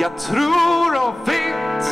Jag tror och vet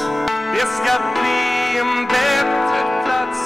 det ska bli en bättre plats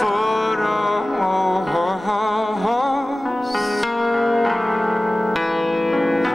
för oss.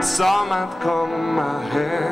Som att komma hem.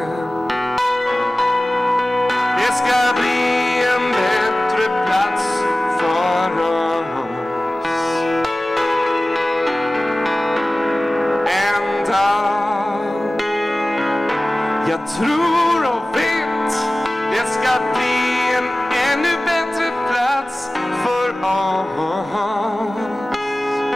Jag tror och vet det ska bli en ännu bättre plats för oss.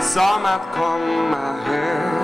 Som att komma hem.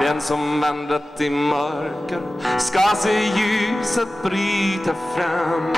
Den som vandrat i mörker ska se ljuset bryta fram.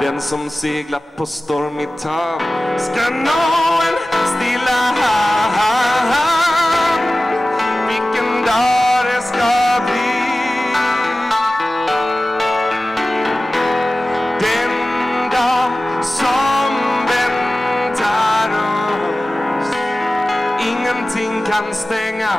Den som seglar på stormigt hav ska nå en stilla hamn. Vilken dag det ska bli. Den dag som väntar oss. Ingenting kan stänga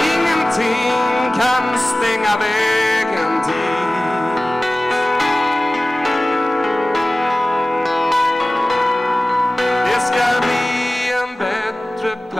Ingenting kan stänga vägen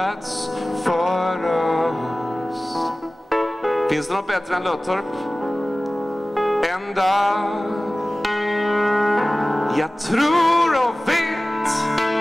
plats för oss. Finns det något bättre än Löttorp? En dag jag tror och vet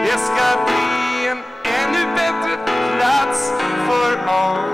det ska bli en ännu bättre plats för oss.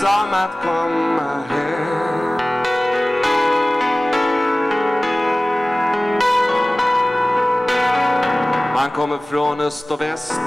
Som att komma hem. Man kommer från öst och väst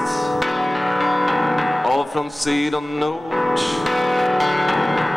och från syd och nord.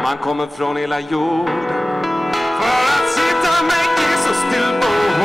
Man kommer från hela jorden för att sitta med Jesus till bord.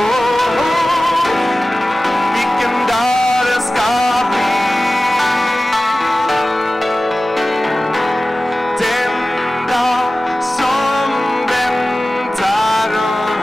Vilken dag det ska bli. Den dag som väntar oss.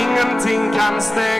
Ingenting kan stänga.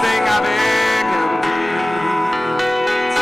Stänga vägen dit.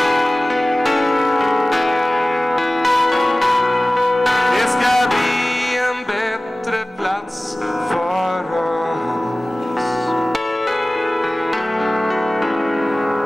Det ska bli en bättre plats för oss.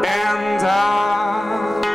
En dag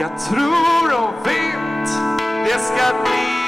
jag tror och vet det ska bli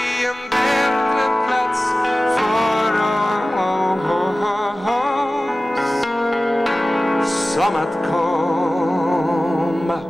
Som att komma,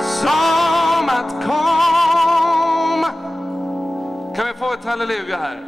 som att komma. Kan vi få ett halleluja här?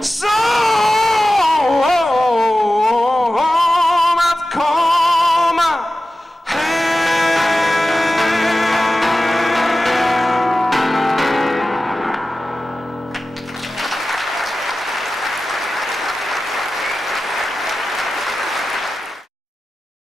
Som